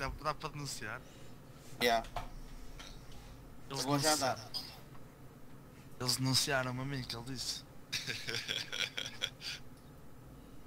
Dá, dá para denunciar. Yeah. Eles, Vou já dar. eles denunciaram-me a mim, que ele disse.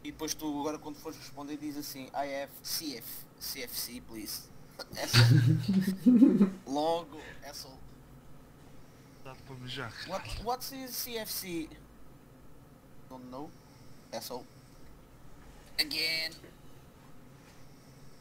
E depois tu agora quando fores responder diz assim I have CF, CFC please. Logo, asshole. Dá para mijar. What, what's his CFC? Don't know. Asshole. Again.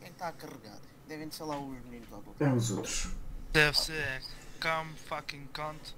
Quem está a carregar? Devem ser lá os meninos lá do outro. É os outros. Deve ser é come fucking cunt.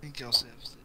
Quem que é o CFC?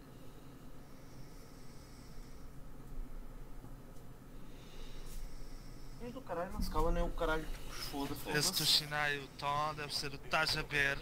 Mas do caralho, não se cala nem o caralho que vos foda, Esse do. Shinai, o Tom, deve ser o estás a ver.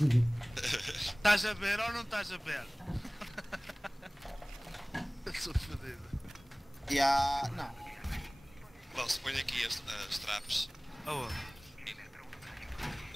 Estás a ver ou não estás a ver? Eu sou fodido. E há... não. Bom, se põe aqui as, as traps, Aonde?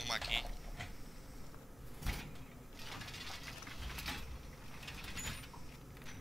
uma aqui.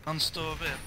Onde estou a ver?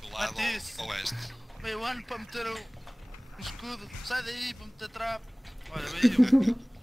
Do lado ao oeste. Meio ano para meter o, o escudo. Sai daí para meter trap. Olha, veio.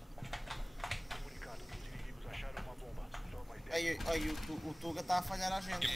Aí, aí o, o Tuga está a falhar a gente.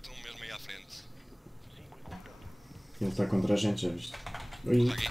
Um mesmo aí à frente. Ele está contra a gente, já viste? Ui, Está aqui.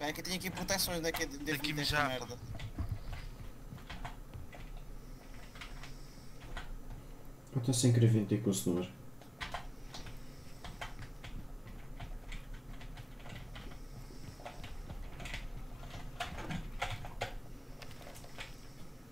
É que tinha aqui proteções, onde é que devo Aqui meter esta mijar, merda? eu estou sem querer vir ter com o senhor.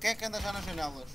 Quem é que anda já nas janelas?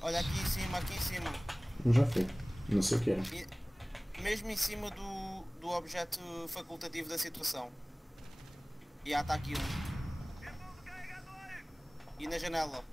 Olha aqui em cima, aqui em cima. Já foi. Não sei o que era. Mesmo em cima do, do objeto facultativo da situação. E há, está aqui um. E na janela.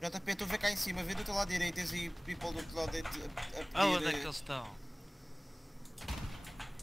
É. JP, tu vê cá em cima, vê do teu lado direito e people do teu lado direito a, a pedir... Aonde é que eh, eles estão?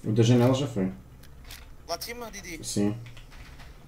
O da janela já foi. Lá de cima, Didi. Sim.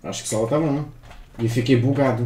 Acho que só estava um. E eu fiquei bugado.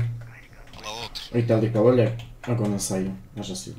Olha lá outro. Aí está ali aquela olha. Agora não saiu. Ah, já saiu.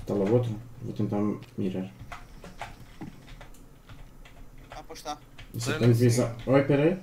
Está lá outro. Vou tentar mirar. Ah, pois está. Isso sim. visão. Oi, peraí.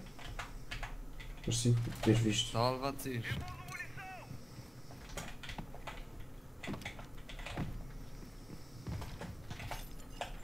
Pois sim, teres visto. Tiros.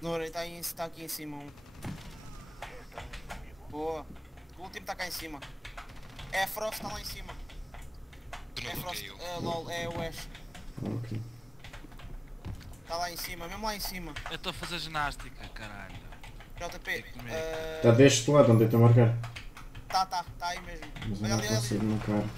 Nora, está aqui em cima um. Boa. O último está cá em cima. É a Frost, está lá em cima. É Frost, é LOL, é o Ash. Está lá em cima, mesmo lá em cima. Eu estou a fazer ginástica, caralho. JP, comigo. Está deste lado onde eu estou a marcar. tá, tá, tá aí mesmo. Mas eu Olha não ali, olha ali, marcar.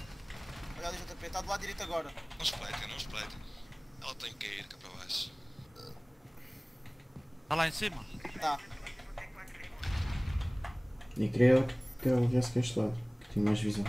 olha ali JP, está do lado direito agora. Não espreitem, não espreitem. Ela tem que cair cá para baixo. Está lá em cima? Tá. E queria que ele viesse para este lado. Que tinha mais visão.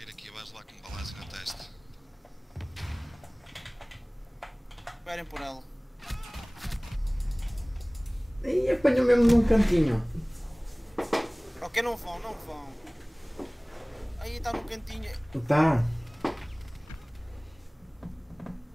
Ir aqui abaixo lá com um balaço na testa. Esperem por ela. Aí apanhou mesmo num cantinho. Ok, não vão, não vão. Aí está no cantinho. Tá.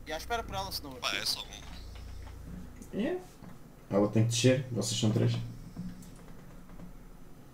Já espera por ela, senhor. Pá, é só um. É. Ela tem que descer. Vocês são três.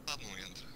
Lado não entra.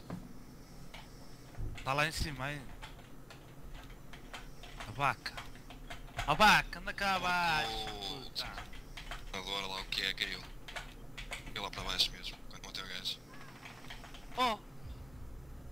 Está lá em cima aí. A vaca. A vaca, anda cá abaixo. Oh, puta. Agora lá o que é, caiu. Caiu lá para baixo mesmo, quando matei o gajo. Oh!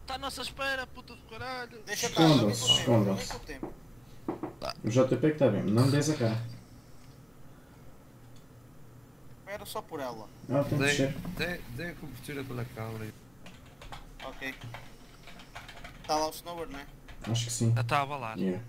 Está à nossa espera, puta do caralho. Deixa estar, Escondam-se, escondam-se. O JP que está bem. Não des a cara. Espera só por ela. Ela tem que Dei, descer. dei, dei a cobertura pela câmara. Ok. Está lá o Snower, não é? Acho que sim. Já está a balar. Yeah.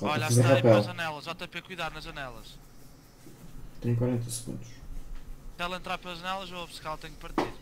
Ela Olha, está a aí para as janelas. JP, cuidado nas janelas. Tem 40 segundos. Se ela entrar pelas janelas, eu vou buscar, ela tem que partir.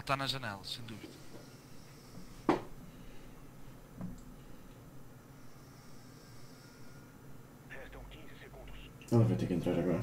Está na janela, sem dúvida. Ela vai ter que entrar agora.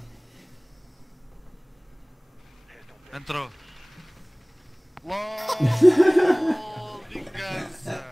Entrou. LOL! Vingança!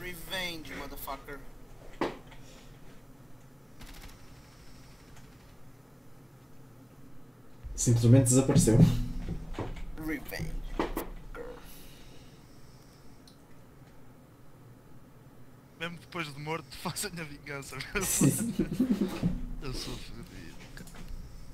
Revenge, motherfucker. Simplesmente desapareceu. Revenge. Mesmo depois de morto, fazem a vingança. Eu sou fodido.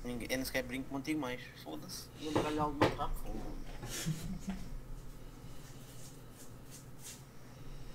Ninguém, eu nem sequer brinco contigo mais. Foda-se. Não caralho algo mais rápido.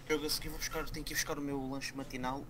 Eu a seguir vou buscar, tenho que ir buscar o meu lanche matinal.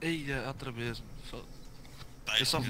Eia, outra vez. meu. Só- Tá Eu só-.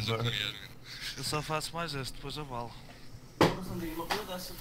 Eu só faço mais este, depois eu valo. Mas não digo uma coisa dessa.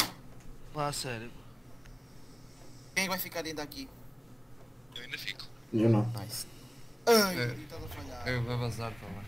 Lá a sério. Quem é que vai ficar ainda aqui? Eu ainda fico. Eu não. Nice. Ai, É. estás a falhar. Eu vou vazar também.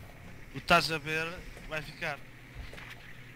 O estás a ver, vai ficar.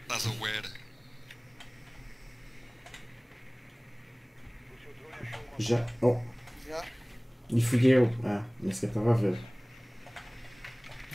Estás aware. Já. Oh, Já? e fui eu. Ah, nem sequer estava a ver.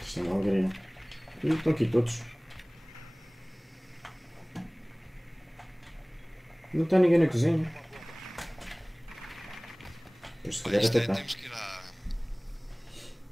Isto é uma alegria. E estão aqui todos. Não está ninguém na cozinha. Pois se calhar até é, está. temos que ir à...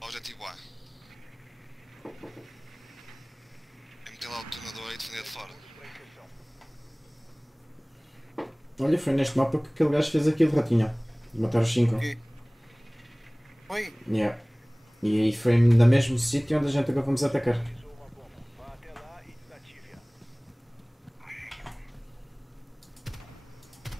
ao objetivo A. É meter lá o detonador e defender de fora. Olha, foi neste mapa que aquele gajo fez aquilo, ratinha. De matar os 5. Ok. Oi? Yeah. E aí foi no mesmo sítio onde a gente agora vamos atacar.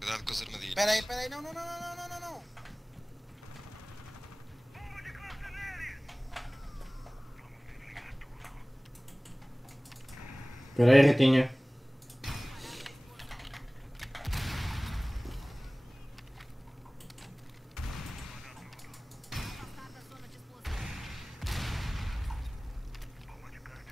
Cuidado com as armadilhas. Pera aí, pera aí. Não, não, não, não, não, não, não, não. Espera aí, ratinha.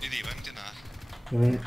Didi, vai meter na A. Tá bem?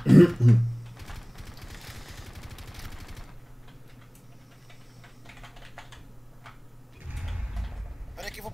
Olha aqui, vou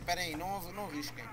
pôr o drone primeiro. Pera aí, não, não arrisquem.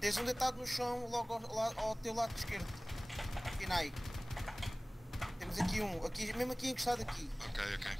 Tens um deitado no chão logo ao, ao teu lado esquerdo. Pinai. Temos aqui um, aqui, mesmo aqui encostado aqui. Ok, ok.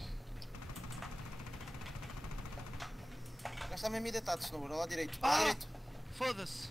Já está mesmo aí deitado, senhor. Lá direito. Lá Ah! direito. Foda-se!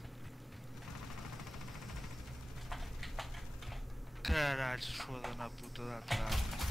Caralho, foda na puta da trave.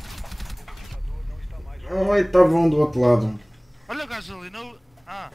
Ai, estava um do outro lado. Olha o gajo ali, não. Ah!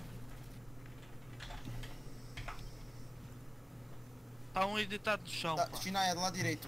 Está um aí deitado no chão. Tá, pá. Chinaia, do lado direito.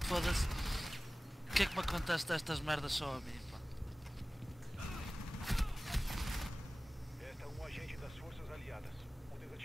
Foda-se. O que é que me acontece destas merdas só a mim, pá?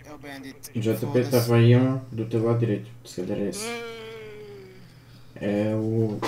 É o Bandit. O JP Foda-se. estava aí um do teu lado direito. Se calhar é esse. É o.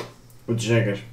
O Jagger.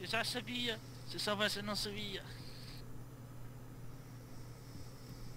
Eu já sabia. Se eu soubesse, eu não sabia.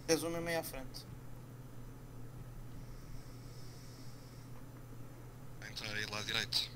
Tens um mesmo aí à frente. Vai entrar aí lá direito.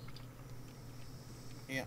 Yeah.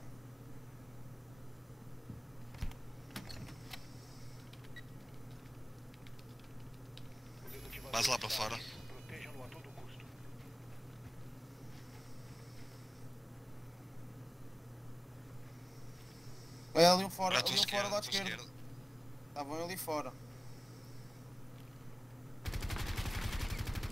Vais lá para fora. Olha ali um fora, ali um fora do esquerda. lado tua esquerdo. esquerda. Estavam ali fora.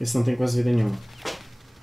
Esse não tem quase vida nenhuma.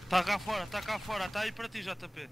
Está cá fora, está cá fora, está aí para ti, JP.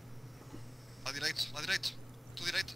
Lá direito, lá direito. Tu direito.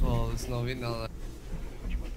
Foda-se, não ouvi nada.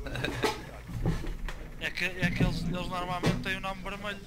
É que, é que eles, eles normalmente têm o nome vermelho.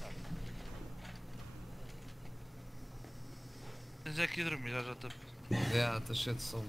Tens é que ir dormir, já já te... É, está cheio de som.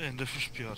Ainda fiz pior.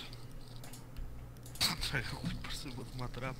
Pareceu-me de uma trapa.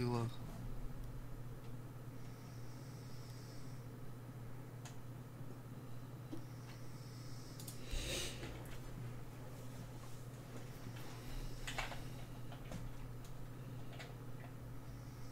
E logo.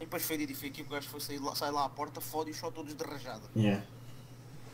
E depois foi de aqui, o gajo foi sair lá, sai lá à porta, fode e só todos de rajada. Yeah.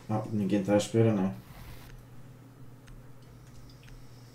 Ah, ninguém está à espera, não é?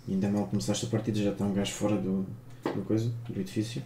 Ainda mal começaste a partida, já está um gajo fora do, do coisa, do edifício.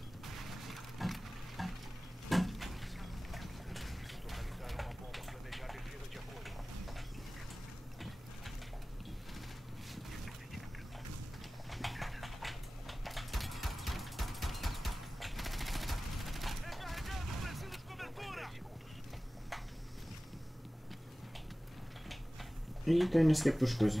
E então nem sequer pus coisa.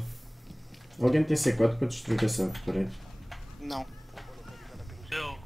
Alguém tem C4 para destruir essa parede? Não. Eu.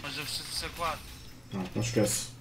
Mas eu preciso de ser 4. Ah, não esquece.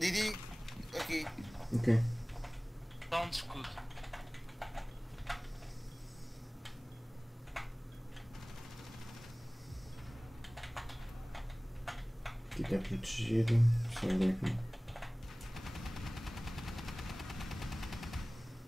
Didi, aqui. Ok. Dá um de escudo. Aqui está protegido. Só olhar aqui.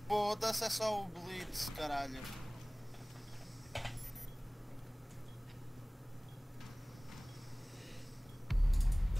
Foda-se, é só o Blitz, caralho.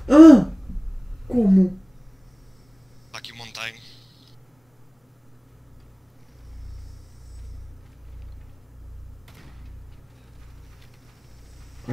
Ah! Como? Está aqui um montanho.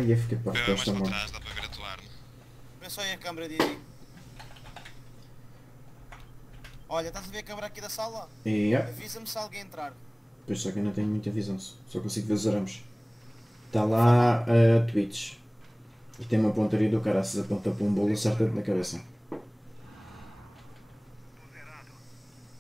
Ai, eu fiquei para esta para mão. trás, dá para ver a tua arma. Vê só aí a câmera, Didi. Olha, estás a ver a câmera aqui da sala? Yeah. Avisa-me se alguém entrar. Pois só que eu não tenho muita visão, só consigo ver os arames. Está lá a Twitch. E tem uma pontaria do caraças, aponta para um bolo acerta-te na cabeça.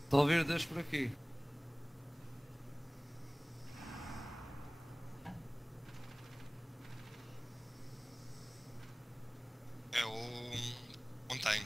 Estou a ouvir dois por aqui. É o montanho.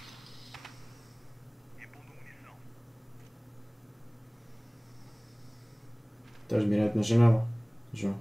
Estás mirado na janela, João.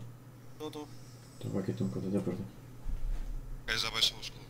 Estou, estou. Estava aqui estou um conta da porta. Ok, já baixou o escudo.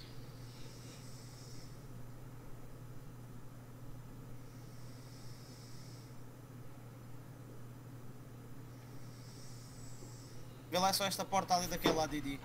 Vê lá só esta porta ali daquele lado, Didi.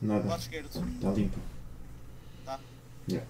Nada, Lado esquerdo. está limpa. Tá. Yeah.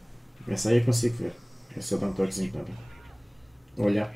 Essa aí eu consigo ver. É só dar um toquezinho nada. Olha.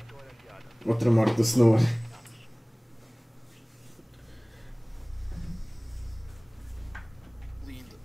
Outra morte do Snower. Lindo.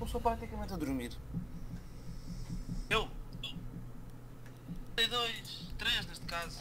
Eu sou praticamente a dormir. Eu. Tem dois. Três neste caso.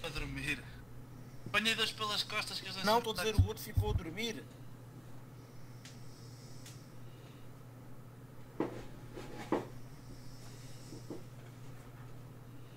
Para dormir. Apanhei dois pelas costas que os dois Não, estou a dizer, o outro ficou a dormir.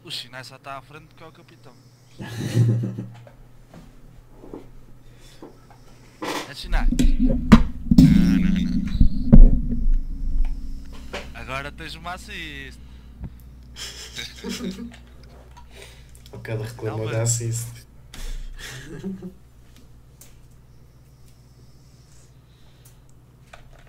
O Chinai só está à frente que é o capitão. É não. Agora tens uma assist. O Não, mas- da assist.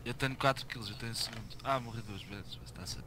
Eu tenho 4 kills, eu tenho segundo. Ah, morri duas vezes, mas está certo.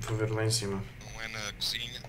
Vou ver lá em cima. Não é na cozinha.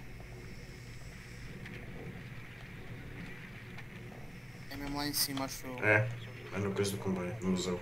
É mesmo lá em cima, acho eu. É, é no coisa do comboio, no museu.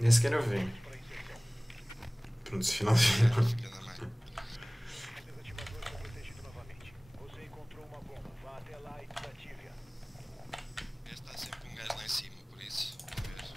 Nem sequer eu vi. Pronto, se final final. Filha da mãe. Este está sempre gajo lá em cima, por isso. talvez.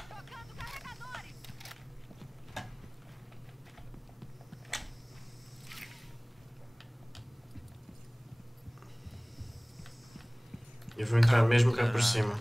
Eu vou entrar mesmo cá por cima.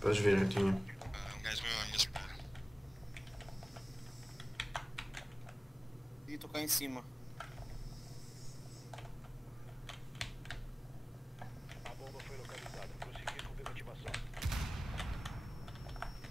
Podes vir, eu tinha. Ah, um gajo meu à minha espera. E estou cá em cima.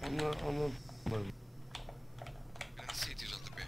Anda, anda. Mano, Grande sítio, JP.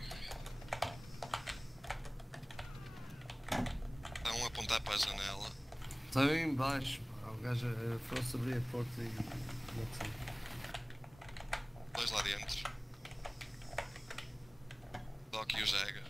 Está um a apontar para a janela. está aí em baixo. pá. O gajo eh, foi-se abrir a porta e. Não sei. Dois lá dentro. E o Jagger.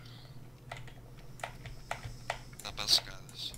Está para as escadas.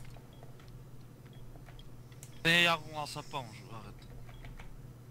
Tem aí algum alçapão, Barreto?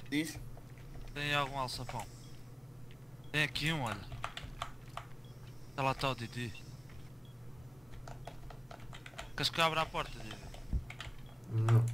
Diz? Tem aí algum alçapão? Tem aqui um, olha. Está lá está o Didi. Queres que eu abra a porta, Didi? Não.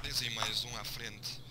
Tens aí mais um à frente.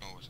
Ou,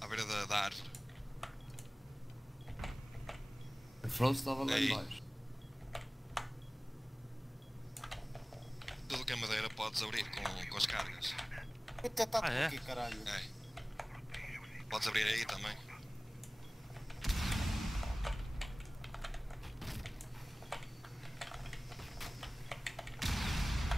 à beira da, da árvore. O Frost estava lá Ei. em baixo. Tudo que é madeira podes abrir com, com as cargas. Até está Ah, é? aqui, caralho. É. Podes abrir aí também.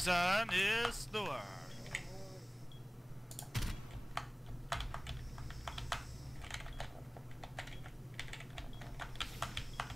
Season is Noah.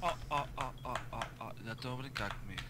Oh, oh, oh, oh, oh, oh, já estão a brincar comigo.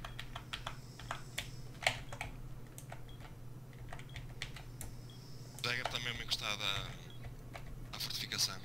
O Jagger está mesmo encostado à, à fortificação.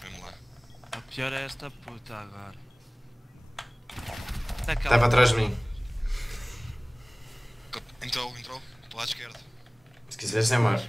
Vamos lá. A pior é esta puta agora. Estava atrás de mim. Entrou, entrou. Estou à esquerda. Se quiseres é. Boa.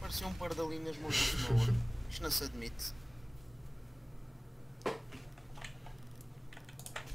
Parecia um par de linhas muito. Isto não se admite.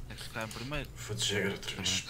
Tem que ficar em primeiro. Foda-se, Jagger outra vez.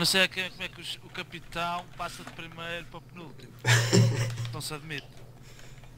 Não sei a quem- como é que os- o capitão passa de primeiro para penúltimo. Não se admite.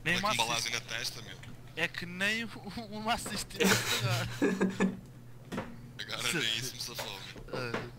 Nem uma um na testa, meu. É que nem um- uma assistente agora. Agora nem isso me safou. meu. Ah.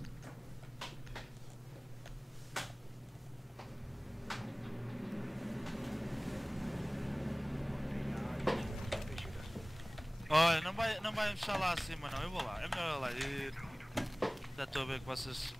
Olha, não vai, não vai mexer lá acima não, eu vou lá, é melhor eu lá ir. Já estou a ver que vocês...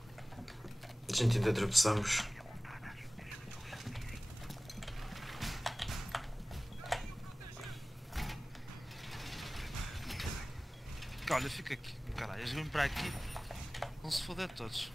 A gente ainda tropeçamos. Olha, fica aqui, caralho, eles vêm para aqui, vão se foder todos.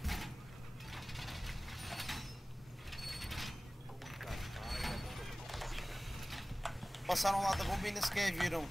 Passaram lá da bomba e nem sequer viram.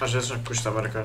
Às vezes não custa marcar.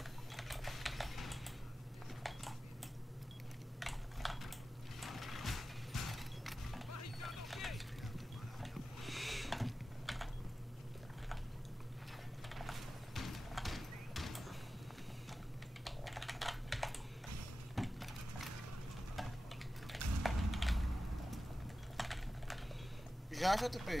Já, JP?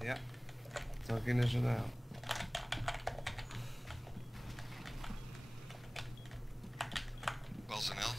Yeah. Estão aqui na janela. Qual janela?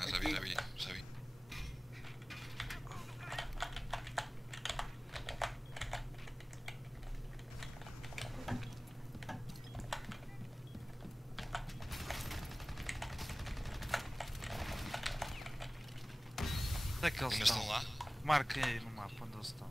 Ah, já vi, já vi, já vi. Onde é que eles Ainda estão? estão lá? Marquem aí no mapa onde eles estão.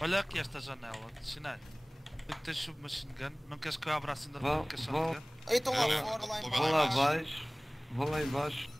Olha aqui esta janela, sinai. Tu que tens submachine gun, não queres que eu abra assim da é vou. gun? Aí estão lá Não, não, fora, lá vou- em Vou lá baixo. abaixo. Vou lá embaixo.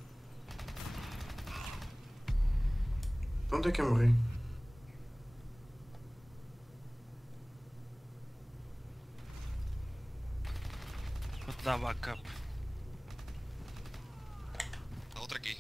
Onde é que eu morri? Vou-te dar backup. Há outra aqui.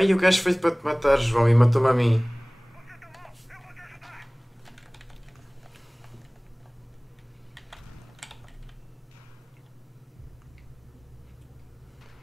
Ai, o gajo foi para te matar, João, e matou-me a mim.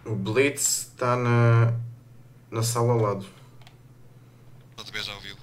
O Blitz está na, na sala ao lado. Outra vez já ouviu.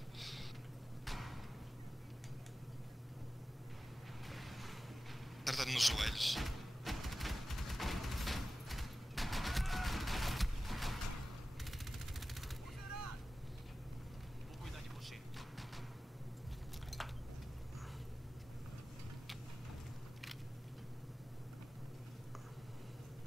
Acerta nos joelhos.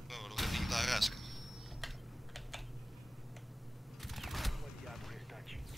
Agora o ratinho está à rasca.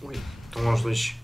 Ui, estão lá os dois.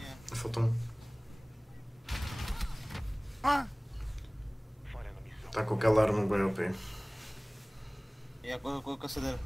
Yeah. Falta um. Ah! Está com aquela arma bem ao pé. Yeah, com, com a caçadeira.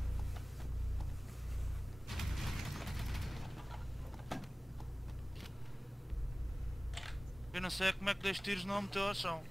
Eu não sei como é que dois tiros não meteu ao chão.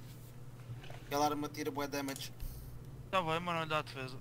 Aquela arma tira bué damage. Está bem, mas não dá defesa.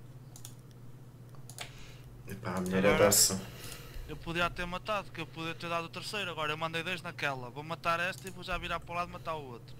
Epá, a mulher é Agora- dessa. Eu podia ter matado, que eu podia ter dado o terceiro. Agora eu mandei dois naquela. Vou matar esta e vou já virar para o lado matar o outro.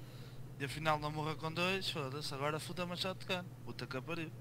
E afinal não morra com dois, foda-se. Agora foda-me a shotgun. Puta que pariu.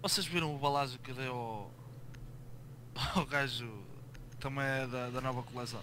Vocês viram o balásio que eu dei ao... gajo também é da, da nova coleção?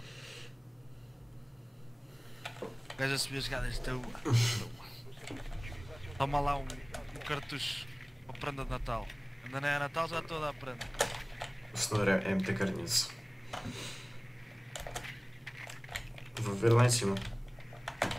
O gajo a subir as escadas, uma. Toma lá um cartucho para prenda de Natal. Ainda não é Natal, já estou a dar prenda. O senhor é, é muito carinhoso. Vou ver lá em cima.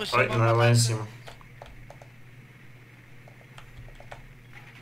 Chama não é lá em cima.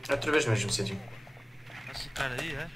É outra vez mesmo sítio. Vai ficar aí, é?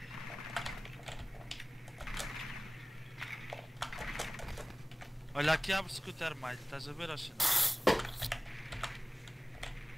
Olha, aqui abre-se com o termite, estás a ver, Oxina?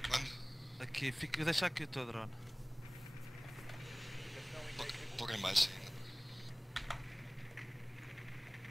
Quando? Aqui, fica, deixa aqui o teu drone. Pouco em baixo ainda.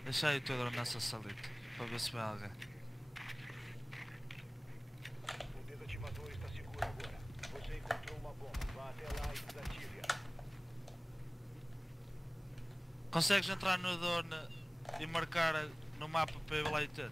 Deixa aí o teu drone nessa salita, para ver se vem alguém. O desativador está seguro agora. Você encontrou uma bomba. Vá até lá e desative-a. Consegues entrar no drone e marcar no mapa para ir lá e ter?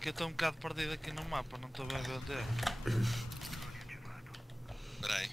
Que eu estou um bocado perdido aqui no mapa, não estou bem a ver onde é. Espera aí.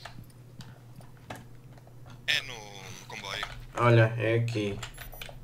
É no, comboio. Olha, é aqui.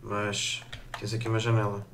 Mas tens aqui uma janela.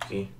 Aqui.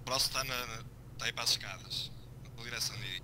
O próximo está na, na- está aí para as escadas. Na direção de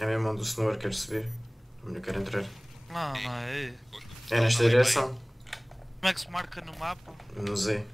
É mesmo onde o senhor quer subir. A mulher quer entrar. Não, não é aí. É nesta direção. Como é que se marca no mapa? No Z.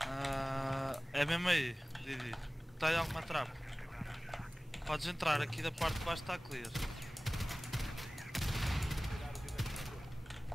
Ah, é mesmo aí, Didi. Está aí alguma trapa? Podes entrar aqui da parte de baixo está clear.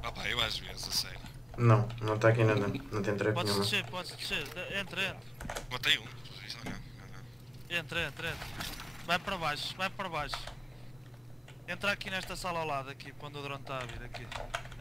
Ah pá, eu às vezes, a sério. Não, não está aqui nada. Não tem trap Podes nenhuma. descer, podes descer. De- Entra, entra. Matei um. Isso não, não, não. Entra, entra, entra. Vai para baixo, vai para baixo. Entra aqui nesta sala ao lado, aqui, quando o drone está a vir, aqui.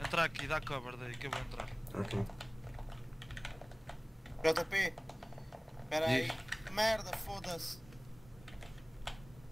Entra aqui, dá cover daí que eu vou entrar. Ok. JP. Espera aí. Merda, foda-se.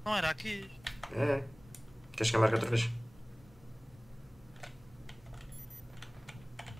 Não era aqui. É, é. Queres que eu marque outra vez?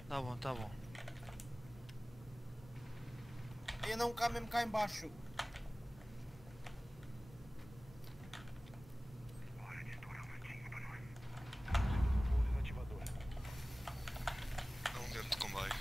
Tá bom, tá bom. Eu não cá mesmo cá embaixo. O desativador. É um dentro do comboio.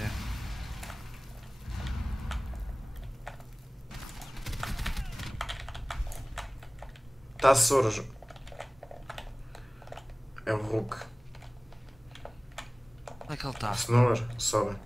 É. Tá Soros. É o Hulk. Onde é que ele está? Snore, sobe.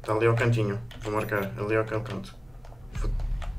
Está ali ao cantinho. Vou marcar. Ali ao canto.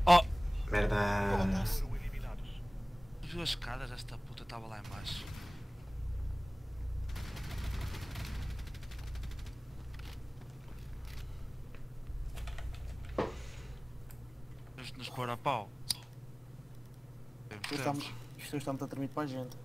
Oh! Merda. Foda-se. Foram eliminados. Viu as escadas? Esta puta estava lá em baixo. Temos de nos pôr a pau. Temos, Isto isto está muito a tremer para a gente.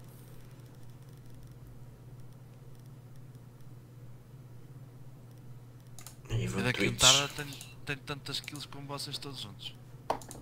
E vou daqui tarde tenho, tenho tantas kills como vocês todos juntos.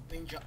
Vem já.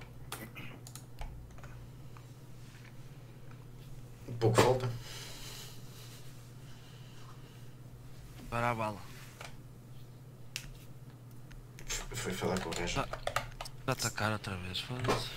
Um pouco falta. Para a bala. Foi falar com o gajo. Para atacar outra vez, foda-se.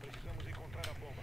Precisamos encontrar a bomba.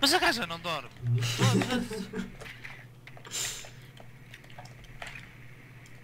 Mas a gaja não dorme. Foda-se.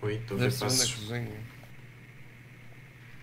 Oi, estou a ver passos. cozinha.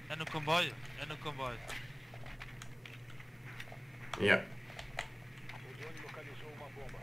É no comboio? É no comboio. Yeah. O drone localizou uma bomba.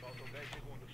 Faltam 10 segundos.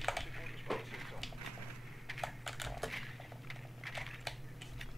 5 segundos para a inserção.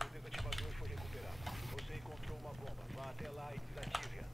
O desativador foi recuperado. Você encontrou uma bomba. Vá até lá e desative-a.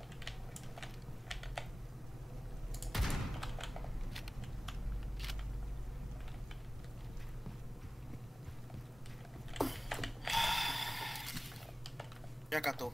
Já catou.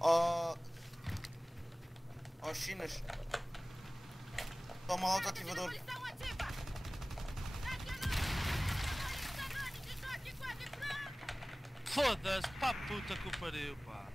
Ó. Ó Chinas. Toma lá o ativador. Foda-se, pá puta que o pariu, pá.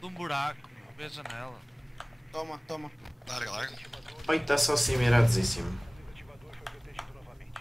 De um buraco, meu. Vê a janela. Toma, toma. Larga, larga. Oi, está só assim miradíssimo. O desativador foi protegido novamente.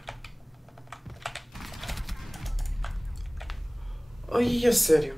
Oi, a sério.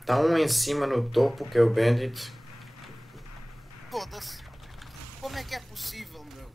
Está um em cima no topo que é o Bandit. Foda-se. Como é que é possível, meu?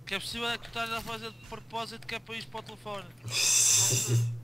O que é possível é que tu estás a fazer de propósito que é para ir para o telefone.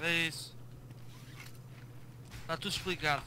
É isso. Está tudo explicado.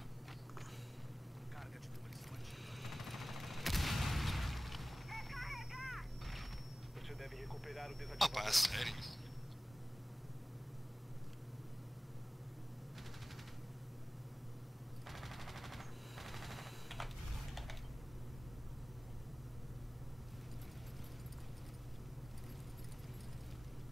Você deve recuperar o Ah desativador. pá, a sério.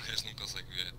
O resto não consegue ver.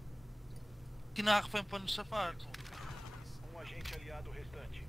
Aqui na refém para nos safar. Um agente aliado restante.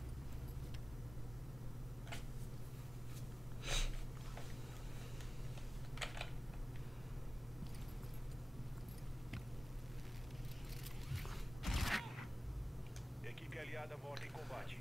preparada volta em combate.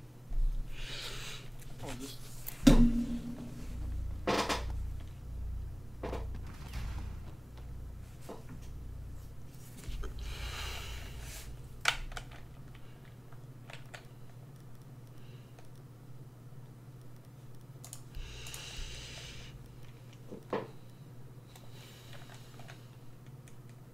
Foda-se.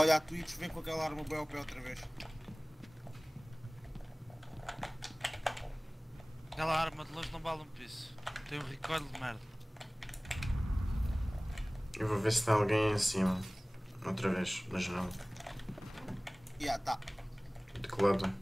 Olha, a Twitch vem com aquela arma bem ao pé outra vez. Aquela arma de longe não vale um piso. Tem um recoil de merda. Eu vou ver se está alguém em cima. Outra vez, na janela. Ya, tá. De que lado?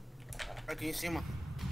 Aqui em cima.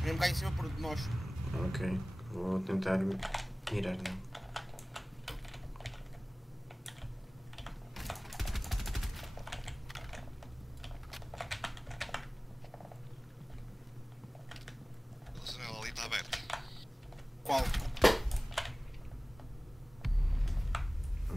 Mesmo cá em cima por de nós. Ok. Vou tentar mirar nele. A janela ali está aberta. Qual?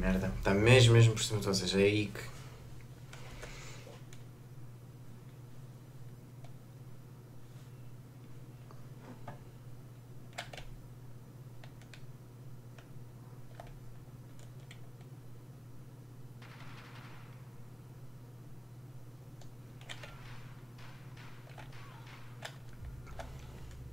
Merda. Está mesmo, mesmo por cima de vocês. É aí que.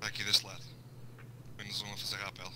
Está aqui deste lado. Menos um a fazer rapel.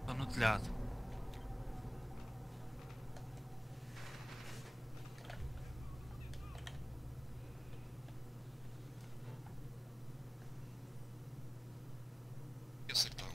Estou no telhado. Eu sei que está um.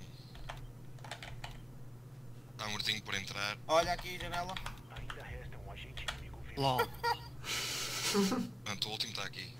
Está mortinho por entrar. Olha aqui, janela. Ainda resta um agente inimigo vivo. LOL. Pronto, o último está aqui.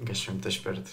O gajo foi muito esperto.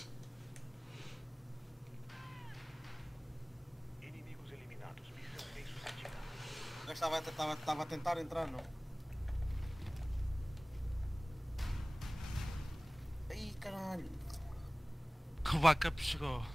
Inimigos eliminados. Missão bem sucedida. O gajo estava a- estava- estava a tentar entrar, não? Ai, caralho. O backup chegou.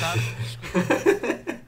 Tá? Desculpa.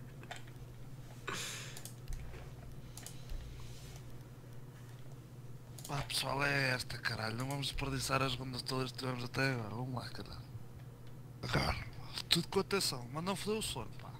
Pá, pessoal, é esta, caralho. Não vamos desperdiçar as rondas todas que tivemos até agora. Vamos lá, caralho. Agora, tudo com atenção. Mas não fodeu o sono, pá.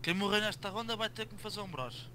Quem morrer nesta ronda vai ter que me fazer um broche.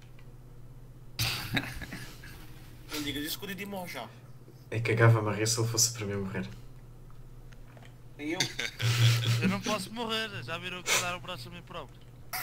Não digas isso que o Didi morre já. É que cagava-me a rir se ele fosse para mim morrer. E eu? Eu não posso morrer. Já viram que eu dar o braço a mim próprio.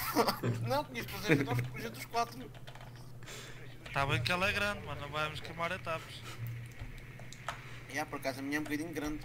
Não, tinhas de fazer nós com gente dos quatro. Está bem que ela é grande, mas não vamos queimar etapas. É, yeah, por acaso a minha é um bocadinho grande.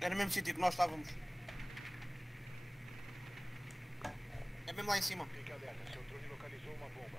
Era o mesmo sítio que nós estávamos. É mesmo lá em cima. Fique alerta, seu drone localizou uma bomba.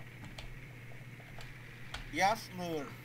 Yes, senhor.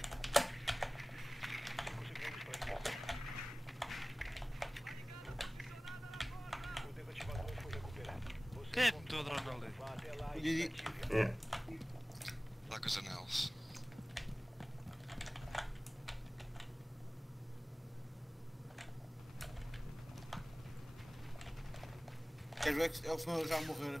Queres ver que é o senhor já morrer?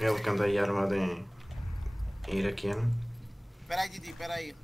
Ele que anda aí armado em em iraquiano. Espera aí, Didi, espera aí.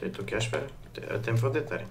Estou aqui à espera. A tempo vou deitar.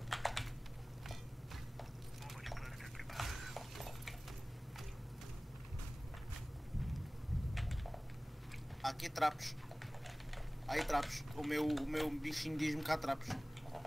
Aqui trapos. Aí trapos. O meu, o meu bichinho diz-me que há trapos.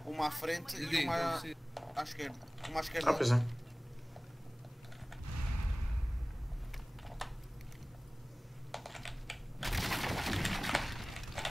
Uma à frente e uma à, esquerda. Uma à esquerda. Ah, pois é.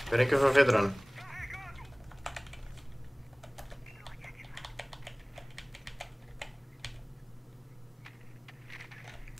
Espera aí que eu vou ver drone.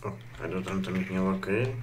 Oh, era o drone também tinha logo caído.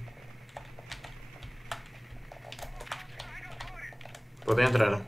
Podem entrar.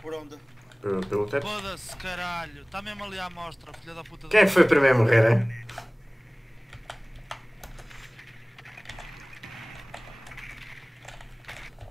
Por onde? Pelo, pelo teto. Foda-se, caralho. Está mesmo ali à mostra, filha da puta. Quem é que foi primeiro a morrer, é?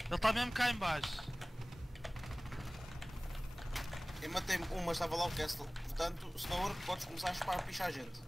Ele está mesmo cá em baixo. Eu matei uma, estava lá o Castle. Portanto, senhor, podes começar a chupar picha a gente.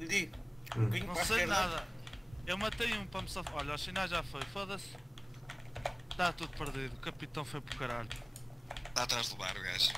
Didi, um bocadinho Não a sei nada. Eu matei um para me safar. Olha, o sinal já foi. Foda-se. Está tudo perdido. O capitão foi pro caralho. Está atrás do bar o gajo.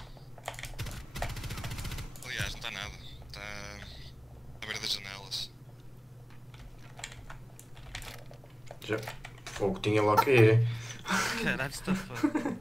Aliás, não está nada. Está à beira das janelas. Já. Fogo tinha logo que ir. Caralho, está foda.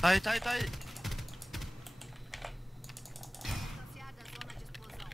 Tá aí, tá aí, tá aí. Distanciada a zona de explosão.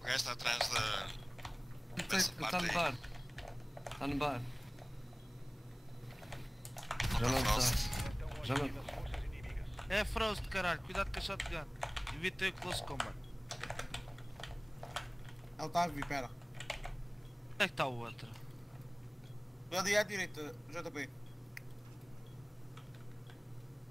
O gajo está atrás da. dessa Está parte no aí. bar. Está no bar. Já não está. Já não. É Frost, caralho. Cuidado com a shotgun. Evita o close combat. Ele está a vir, pera. Onde é que está o outro? Ali à direita, JP.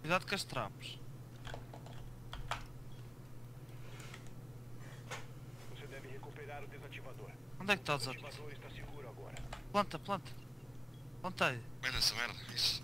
Cuidado com as trampos. Você deve recuperar o desativador. Onde é que está O desativador. Planta, planta. Planta aí. Merda essa merda. Isso.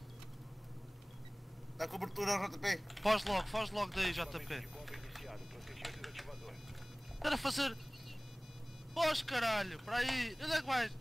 Dá cobertura ao JP. Foge logo, foge logo daí, JP. Era fazer. Foge, caralho. Para aí. Onde é que vais?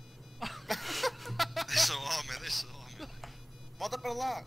Deixa o homem, deixa o homem. Volta para lá.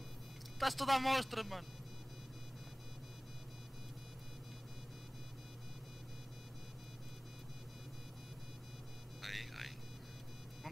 Estás toda à mostra, mano.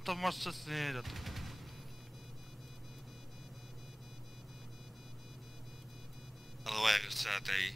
Não te mostras assim, JP. Ela vai registrar até aí.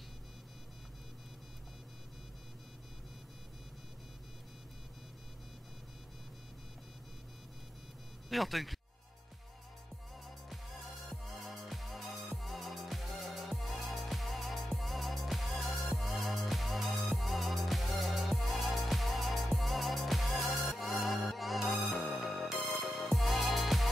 Ele tem que